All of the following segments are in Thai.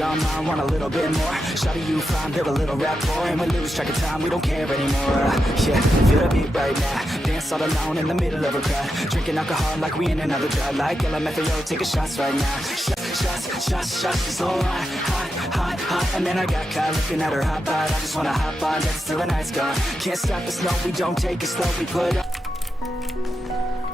be online, want a little bit more. Shawty, you fine, build a little rapport, and we lose track of time. We don't care anymore. Uh, yeah, feel the beat right now. Dance all alone in the middle of a crowd. Drinking alcohol like we in another drought. Like LMFAO, taking shots right now. Shots, shots, shots, shots. It's so hot, hot, hot, hot. And then I got caught looking at her hot bod. I just wanna hop on, dance till the night's gone. Can't stop us, no, we don't take it slow. We put up.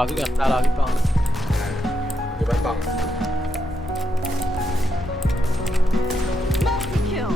ตารอพี่ก่อนตารอพี่กองอ่าอยู่บ้านกล่อง Multi-kill.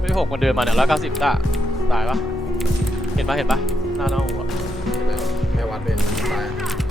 ไม่หกมันเดินมาเนี่ยร้อยเก้าสิบตาตายปะเห็นปะเห็นปะหน้าหน้าหัวเห็นแล้วแม่วัดเป็นตายด้วย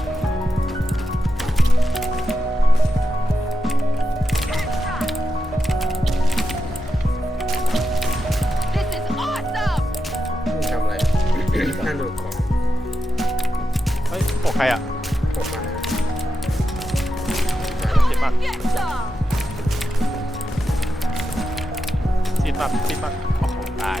ติดมากติดมากโอ้โหตาย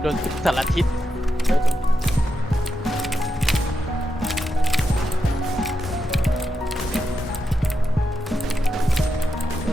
โดนทุกสารทิศ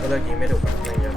ก็เลิกยิงไม่ถูกแบบอะไรเงี้ย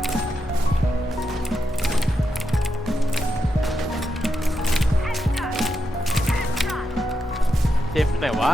เจมส์ไหนวะ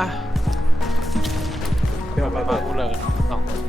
พี่ออกมามามาเปิดกูเลยสองคน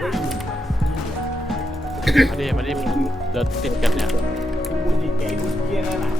มาดิมาดิเดินติดกันเนี่ยกูยิงเก๋กูเยี่ยนั่นน่ะ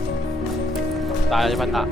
ตายปันตะ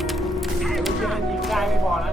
ไอ้กูเยี่ยนั่นยิงได้ไม่พอนะ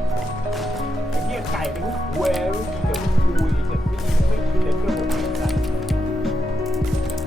ไอ้เยี่ยไก่เป็นหัวเว้ยยิงกับกูอีกแต่ไม่ยิงไม่ยิงเลยเพื่อนผมไม่ได้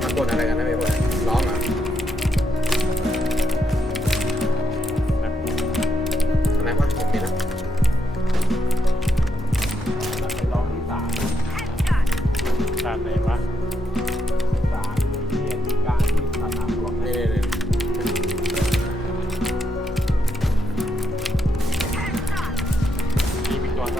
มันกดอะไรกัน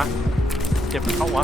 มาเจ็บเข้าหัว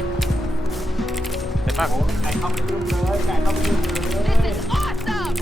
เจ็บมากไก่เข้าไปยุ่งเลยไก่เข้าไปยุ่งเลย This is awesome.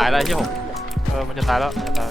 ตายแล้วที่หกเออมันจะตายแล้วมันจะตาย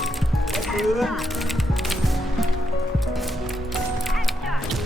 ไอ้ปืน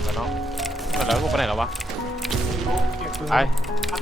แล้วน้องเมื่อไหร่กูไปไหนแล้ววะเก็บปืนตาย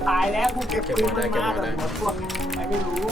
ตายแล้วกูเก็บปืนมันมาแต่หัวพวกใครไม่รู้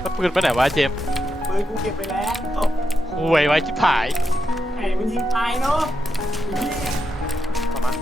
แล้วปืนไปไหนวะเจมส์ปืนกูเก็บไปแล้วห่วยไว้ชิบหายไก่มันยิงตายเนาะพี่เข้า มา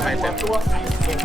ใครเต็มตัวไก่เก็บ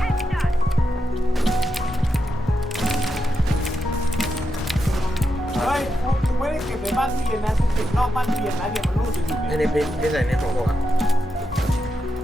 เฮ้ยกูไม่ได้เก็บในบ้านเรียนนะกูเก็บนอกบ้านเรียนนะเดี๋ยวมันรูดจะอยู่ไอ้เนี่ยนี่พี่พี่ใส่ในของผมอะ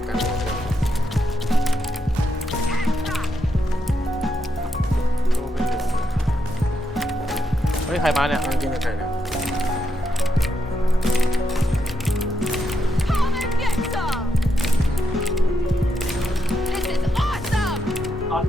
กันหมดเลยเฮ้ยใครมาเนี่ยตั้งกินกับใครนะ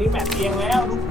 นนี้แมตช์เตียงแล้วลูก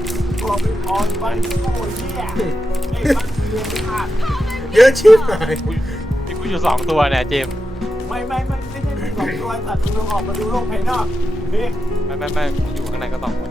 ตัวเป็นออนไปโอ้ยเหี้ยไอ้บ้านเตียงไม่ขาดเยอะชิบหายมีกูอยู่สองตัวเนี่ยเจมส์ไม่ไม่ไม่ไม่ใช่เป็นสองตัวสัตว์มึงต้องออกมาดูโลกภายนอกนี่ไม่ไม่ไม่กูอยู่ข้างในก็สองคน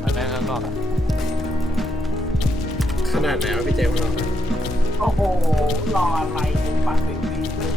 ไปแม่งข้างนอกอะขนาดไหนวะพี่เจมส์ของเราโอ้โหรออะไรเป็นปัดสิบปีเลย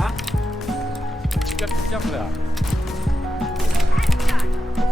ฮะ ก็ย่อมเลยอะโอ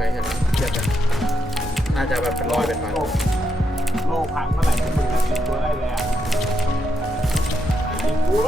เคเห็นไหมเทียบกันน่าจะแบบเป็นร้อยเป็นพันโลโลพังเมื่อไหร่มึงจะติดตัวได้เลยอะโอ้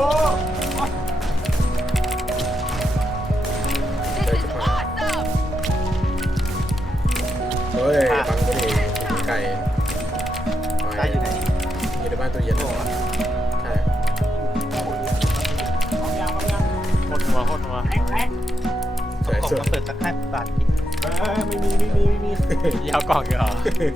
ยาวกล่องอยู่เหรอ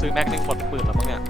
ซื้อแม็กนึงหมดปืนแล้วมั้งเนี่ย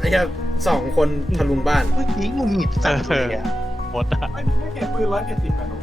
ไอ้แค่สองคนทะลุงบ้าน เมื่อกี้งุนหงิดสัตว์เลยอะหมดอะไม่ไม่เก็บปืนร้อยเจ็ดสิบอะหนู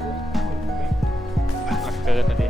ไม่หนักเกินนะดิ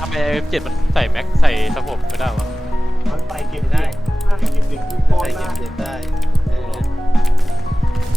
ทำไมเจ็ดมันใส่แม็กใส่สะโพกไม่ได้วะมันใส่เก็บได้เก็บเด็กคือโกนใส่เกนะมเล่นได้เออ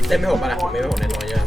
เล่นไม่หกมาละผมไม่หกในน้อยเยอะ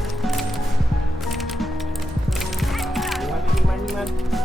ยิงมั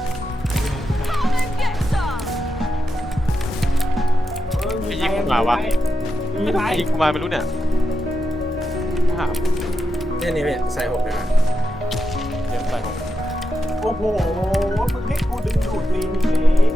นยิงมัน Come and get some! ไอ้ยิงกูมาวะ มีไรยิงกูมาไม่รู้เนี่ยหาเนี่ยนี่พี่ใส่หกเลยนะเดี๋ยวใส่ของโอ้โห มึงให้กูดึงดูดลีนเลย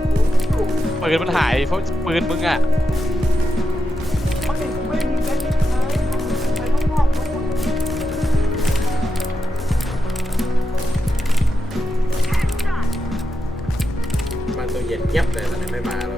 ปืนมันหายเพราะปืนมึงอะ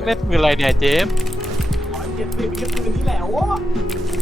เล่นปืนอะไรเนี่ยเจมส์ร้อยเจ็ดสิบยี่ปืนนี่แหละโอ้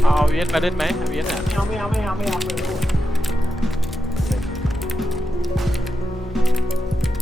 เอาเวียดมาเล่นไหมเวียดอะไม่เอาไม่เอาไม่เอาไม่เอาเลย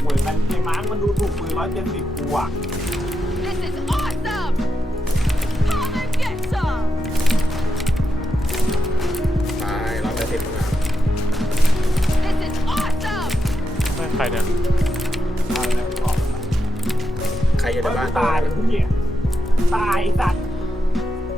โวยมันไอ้ม้ามันดูถูกปืนร้อยเจ็ดสิบกูอะ บ้านตายผู้เหี้ยตายสัตว์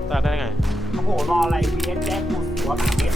ตายได้ไงโอ้โหรออะไรเวียนแจ๊กกูหัวหมาเม็ด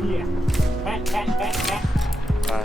เหี้ยแอะแอะแอะแอะตาย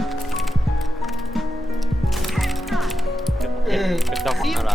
อืมเป็นเจ้าของอะไร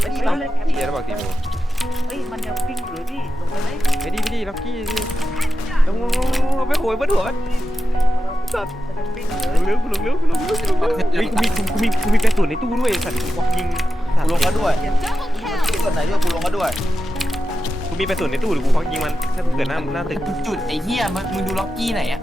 ไม่ดีบ้างเลยเรียนบอกทีมูเฮ้ยมันยังวิ่งอยู่เลยพี่ลงไปไหมไม่ดีไม่ดีล็อกกี้ดิลงลงลงลงไปโหยบนหัวมันสัตว์มันยังวิ่งอยู่เลยเร็วกูลงเร็วกูลงเร็วกูลงเร็วเฮ้ยกูมีกูมีกูมีกระสุนในตู้ด้วยสัตว์กูยิง กูลงมาด้วย Double kill! ส่วนไหนด้วยกูลงมาด้วยกูมีกระสุนในตู้หรือกูควักยิงมันถ้าเกิดหน้าหน้าตึกจุดไอ้เหี้ยมึงมึงดูล็อกกี้ไหนอะ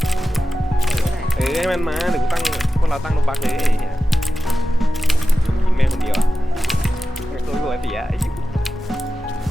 เอ้ยให้มันมาหรือกูตั้งพวกเราตั้งโลบักเลยไอ้เหี้ยยิงแม่งคนเดียวอะไอ้ตัวรวยเสียไอ้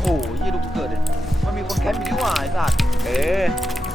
โอ้โหยี่ดูกูเกิดเลยมันมีคนแคปอยู่นี่หว่าไอ้สัตว์เออ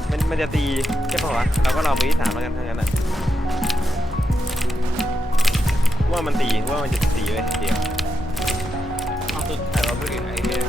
มันมันจะตีใช่ป่าวะเราก็รอมือที่สามแล้วกันทั้งนั้นอะว่ามันตีว่ามันจะตีไว้เดียว เอาสุดท้ายเราไม่เห็นไอเนี่ย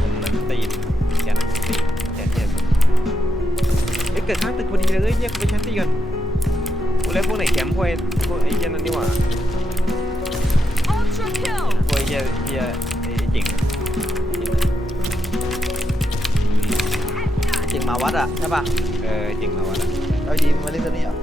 มันมันตีนแกนตีนแกนแกนเอ้ยเกิดข้างตึกพอดีเลยเรียกไปชั้นตีก่อนกูเล่นพวกไหนแคมป์พวกไอ้พวกไอ้เหี้ยนั่นนี่หว่า Ultra kill! พวกไอ้เหี้ยเหี้ยไอ้เจ๋งเจ๋งหมาวัดอะใช่ป่ะเออเจ๋งมาวะเอาดีมาเล่นตัวนี้เหรอ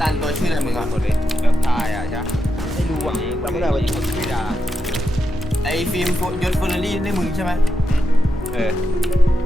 ตันตัวชื่ออะไรมึงอะหมดเลยแบบทายอะใช่ไม่รู้อะจำไม่ได้ว่ายิงคนที่ด่า ไอ้ฟิล์มยศเฟอร์รารี่นี่มึงใช่ไหมเออ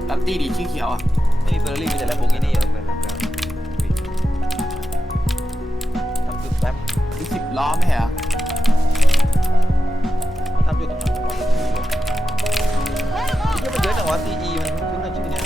รับตี้ดีชื่อเขียวอะไม่มีเฟอร์รารี่มีแต่แลมโบกินี่ทำจุดแป๊บอีกสิบล้อไม่ใช่เหรอทำจุดตรงนั้นความรู้สึก Let him ที่มันเยอะจังวะ CE มันคุ้นๆชื่อเนี่ย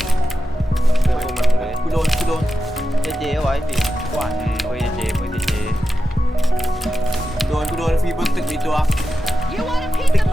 เรื่องพวกมันหมดเลยกูโดนกูโดน เจเจเอาไว้สิกว่าอืมพวกไอ้เจพวกไอ้เจ โดนกูโดนฟรีบนตึกมีตัว You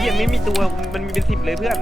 want a piece ตึก of เกีย me? ไม่มีตัวมันมีเป็นสิบเลยเพื่อน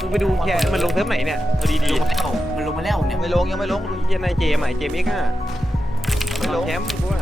มึงไปดูแค่มันลงเทปไหนเนี่ยเอาดีลงมาแล้วมันลงมาแล้วเนี่ยไม่ลงยังไม่ลงๆเหี้ยันนายเจมอะไอ้เจมเอ็กซ์อะมันลงแคมป์กูว่า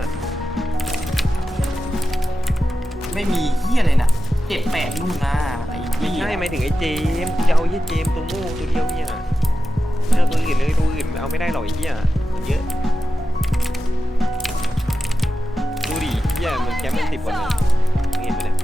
ไม่มีเหี้ยอะไรน่ะเจ็ดแปดนู่นนะไอ้ไม่เหี้ยใช่หมายถึงไอ้เจมส์กูจะเอาไอ้เจมส์ตัวโง่ตัวเดียวเนี่ยไม่เอาตัวอื่นเลยตัวอื่นเอาไม่ได้หรอกไอ้เหี้ยมันเยอะดูดิเหี้ยมันแคมป์มันสิบคนเลยมึงเห็นไหมเนี่ย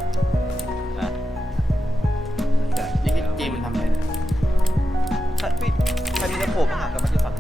พี่ใครมีระโขบบ้างอะกันมันจะสั่ง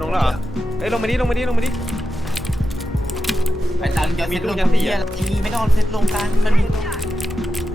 ลงแล้วลงแล้วเหรอเอ้ยลงมาดิลงมาดิลงมาดิ ไปตังจะมีเซ็ตตู้ลงยักันนสี่เฮียอะอะไรไม่ต้องเซ็ตลงกันมันมี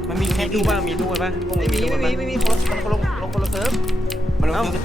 มันมีแค่มีตู้บ้างมีตู้กันป่ะพวกมึไม่งมีตู้ไม่กันมีป่ะไม่มีคนละคนลงลงคนละเซิร์ฟมันลงเอ้าตู้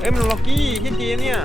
เอ้ยมันล็อกกี้ที่เจเนี่ย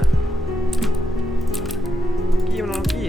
กี้มันล็อกกี้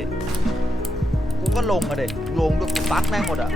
กูก็ลงอะเด็กลงด้วยกูซัดแม่งหมดอะ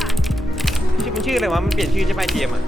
ชื่อมันชื่ออะไรวะมันเปลี่ยนชื่อใช่ป่ะเจมอะ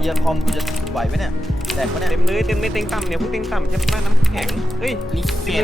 เยียคอมกูจะไหวไหมเนี่ยแตกปะเนี่ยเต็มเลยเต็มเลยเต็งต่ำเนี่ยพวกเต็งต่ำใช่ป่ะน้ำแข็งเฮ้ยนี่เฟียน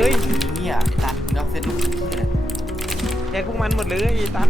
เฮียไอ้ตันมึงต้องเซ็ตลงกันเฮียเลยแกพวกมันหมดเลยไอ้ตัน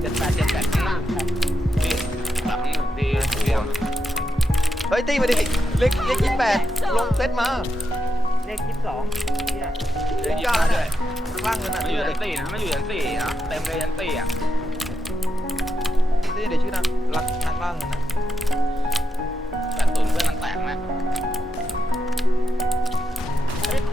เจ็ดแปดเจ็ดแปดข้างล่างหลังดีเดียวเฮ้ยตีมาดิเลขเลขยี่สิบแปดลงเซตมาเลขยี่สิบสองเนี่ยเลขเก้าเนี่ยข้างล่างนั่นน่ะมันอยู่ยันตีนะมันอยู่ยันตีอะเต็มเลยยันตีอะ นี่เดี๋ยวชื่อนะรักข้างล่างนั่นน่ะแปดศูนย์เพื่อนมันแตกนะ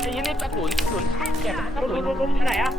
ไอ้ยี่นี่แปดศูนย์ศูนย์เก็บแปดศูนย์ลุ้นๆๆที่ไหนอะ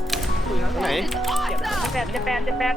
ศูนย์ไหน This is awesome! แปดเจ็ดแปดเจ็ดแปด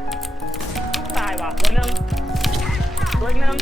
ตายว่ะตัวหนึ่งตัวอีกหนึ่ง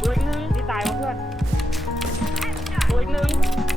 ตัวอีกหนึ่งที่ตายวะเพื่อนตัวอีกหนึ่ง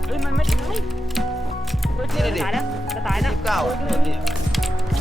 เฮ้ยมันไม่ใช่ตัวอีกหนึ่งจะตายแล้วจะตายนะยี่สิบเก้าตัวอะอีกหนึ่งเนี่ย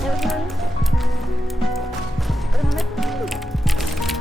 ตัวอีกหนึ่งเฮ้ยมันไม่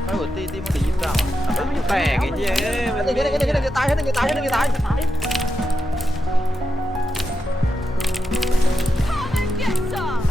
ไม่หมดตีตีมันดียี่สิบเก้าอะแตกไอ้เหี้ยเอ้ยมันเดี๋ยวเดี๋ยวเดี๋ยวเดี๋ยวเดี๋ยวตายให้หนึ่งเดี๋ยวตายให้หนึ่งเดี๋ยวตายตาย Come and get some!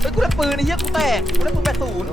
เฮ้ยกูได้ปืนไอ้เหี้ยกูแตกกูได้ปืนแปดศูนย์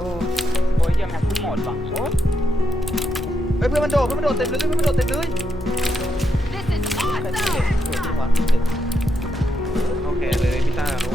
โอ้ยยังแม็กซ์หมดว่ะโอ้ยเฮ้ยเพื่อนมันโดดเพื่อนมันโดดเต็มเลยเพื่อนมันโดดเต็มเลย This is แต่ awesome! ที่เด็กเปิดจังหวะเด็กโอเคเลยพี่ต้ารู้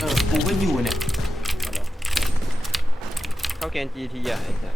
เออกูก็อยู่เนี่ย เข้าแกน GT อะไอ้สัส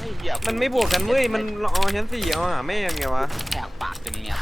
ไม่เหยียบมันไม่บวกกันเว้ย มันอ๋อชั้นสี่เอาหาแม่งไงวะ แหกปากจนเงียบ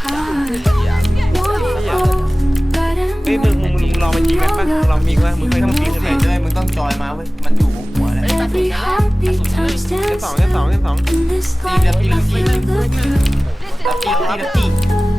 เฮ้ยมึงมึงมึงลองมายิงกันป่ะมึงลองมีกันป่ะมึงมึไม่งต้องต้องยิงเสีกันยเลยด้วยมึงต้องจอยมาเว้ย มันอยู่หัวหัวเลย Every heartbeat turns เส้น dance สองเส้นสองเส้นสอง in this Leave life. the feeling, I feel feeling. the truth. This is ตีตีตี